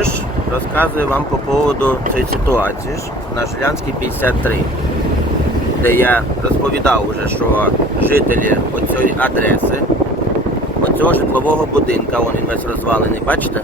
Оце розказую вам по поводу цієї ситуації на Жилянській 53, де я розповідав уже, що жителі оцієї адреси, оцього житлового будинка, він весь розвалений, бачите?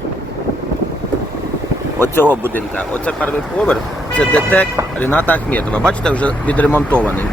Оцього будинка. Оце перший поверх, це ДТЕК Ріната Ахметова. Бачите, вже відремонтований.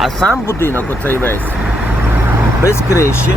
А сам будинок оцей весь без криші,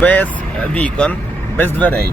без вікон, без дверей.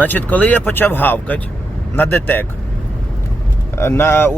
Значить, коли я почав гавкати на ДТЕК, на,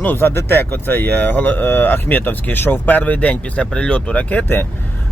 ну, за ДТЕК оцей е, е, Ахметовський, що в перший день після прильоту ракети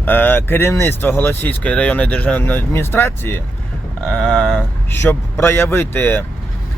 е, керівництво Голосійської районної державної адміністрації, е, щоб проявити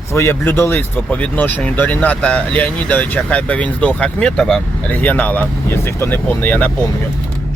своє блюдолиство по відношенню до Ріната Леонідовича, хай би він здох Ахметова, регіонала, якщо хто не пам'ятає, я напомню,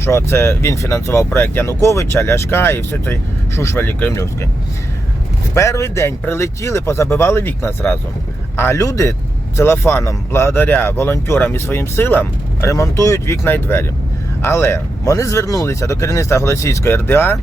що це він фінансував проект Януковича, Ляшка і все це шушвалі кремлівське. В перший день прилетіли, позабивали вікна зразу. А люди целофаном, благодаря волонтерам і своїм силам, ремонтують вікна і двері. Але вони звернулися до керівництва Голосійської РДА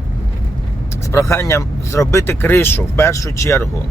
з проханням зробити кришу в першу чергу.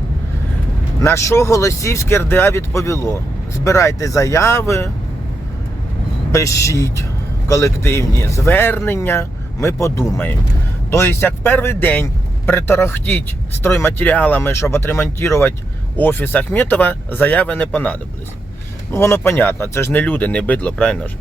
На що Голосівське РДА відповіло: збирайте заяви, пишіть колективні звернення, ми подумаємо. Тобто, як в перший день приторохтіть стройматеріалами, щоб отремонтувати офіс Ахметова, заяви не понадобились. Ну, воно понятно, це ж не люди, не бидло, правильно ж?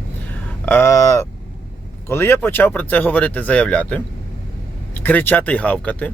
А, коли я почав про це говорити, заявляти, кричати і гавкати,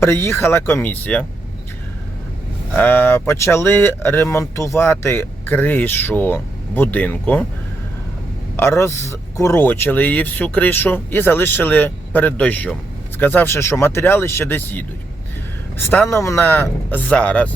приїхала комісія. Е, почали ремонтувати кришу будинку, розкурочили її всю кришу і залишили перед дощом, сказавши, що матеріали ще десь їдуть. Станом на зараз,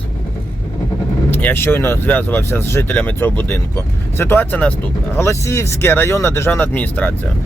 я щойно зв'язувався з жителями цього будинку. Ситуація наступна: Голосіївська районна державна адміністрація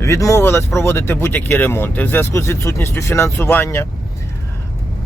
відмовилась проводити будь-які ремонти в зв'язку з відсутністю фінансування.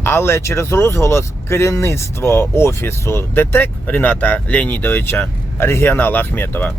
Але через розголос керівництво офісу ДТЕК Ріната Леонідовича, регіонала Ахметова,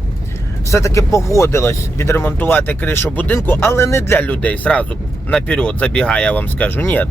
все-таки погодилось відремонтувати кришу будинку, але не для людей. Зразу наперед забігаю, я вам скажу. Ні.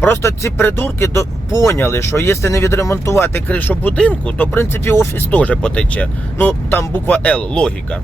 Просто ці придурки до... поняли, що якщо не відремонтувати кришу будинку, то в принципі офіс теж потече. Ну там буква Л, логіка.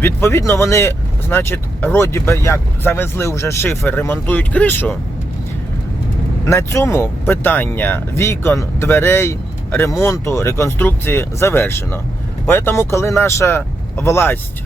Відповідно, вони, значить, роді би як завезли вже шифер, ремонтують кришу. На цьому питання вікон, дверей, ремонту, реконструкції завершено. Тому, коли наша власть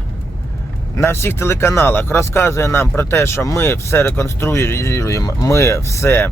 на всіх телеканалах розказує нам про те, що ми все реконструюємо, ми все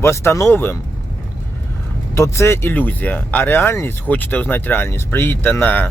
восстановимо, то це ілюзія. А реальність, хочете узнати реальність, приїдьте на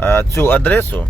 е, цю адресу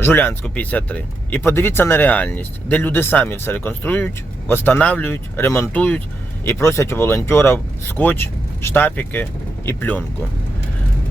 Жулянську 53 і подивіться на реальність, де люди самі все реконструюють, восстанавлюють, ремонтують і просять у волонтерів скотч, штапики і пленку.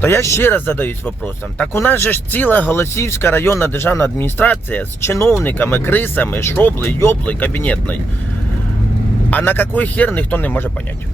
То я ще раз задаюсь вопросом: так у нас же ж ціла Голосівська районна державна адміністрація з чиновниками, крисами, шобли, йобли, кабінетної. А на какой хер ніхто не може поняти.